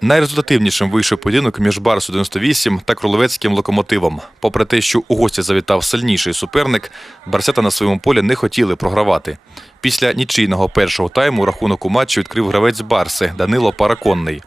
Найрезультативнішим вийшов поєдинок між Барсу 98 та Кролевецьким локомотивом. Попри те, що у гості завітав сильніший суперник, барсята на своєму полі не хотіли програвати. Після нічийного першого тайму рахунок у матчі відкрив гравець Барси Данило Параконний.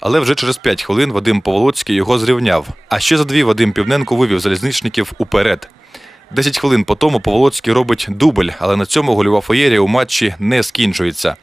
Але вже через 5 хвилин Вадим Поволоцький його зрівняв. А ще за дві Вадим Півненко вивів залізничників уперед. 10 хвилин по тому Поволоцький робить дубль, але на цьому гольова феєрія у матчі не скінчується.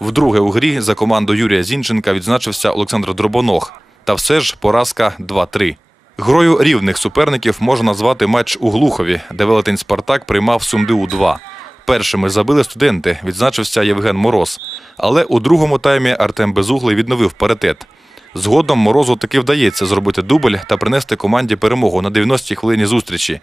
Вдруге у грі за команду Юрія Зінченка відзначився Олександр Дробоног. Та все ж поразка 2-3. Грою рівних суперників можна назвати матч у Глухові, де велетень Спартак приймав Сумдиу 2. Першими забили студенти, відзначився Євген Мороз. Але у другому таймі Артем Безуглий відновив паритет. Згодом Морозу таки вдається зробити дубль та принести команді перемогу на 90-й хвилині зустрічі.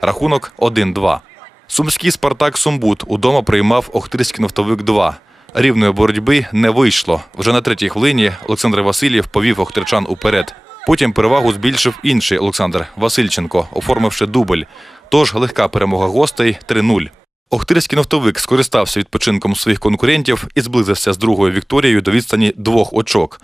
Рахунок 1-2. Сумський Спартак Сумбут удома приймав Охтирський нафтовик 2. Рівної боротьби не вийшло. Вже на третій хвилині Олександр Васильєв повів Охтерчан уперед. Потім перевагу збільшив інший Олександр Васильченко, оформивши дубль. Тож легка перемога гостей 3-0. Охтирський нафтовик скористався відпочинком своїх конкурентів і зблизився з другою Вікторією до відстані двох очок.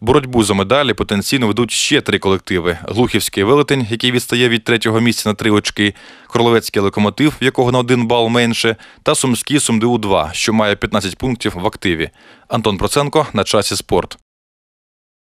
Боротьбу за медалі потенційно ведуть ще три колективи: Глухівський велетень, який відстає від третього місця на три очки, Кроловецький локомотив, якого на один бал менше, та Сумський Сумдиу 2 що має 15 пунктів в активі. Антон Проценко на часі спорт.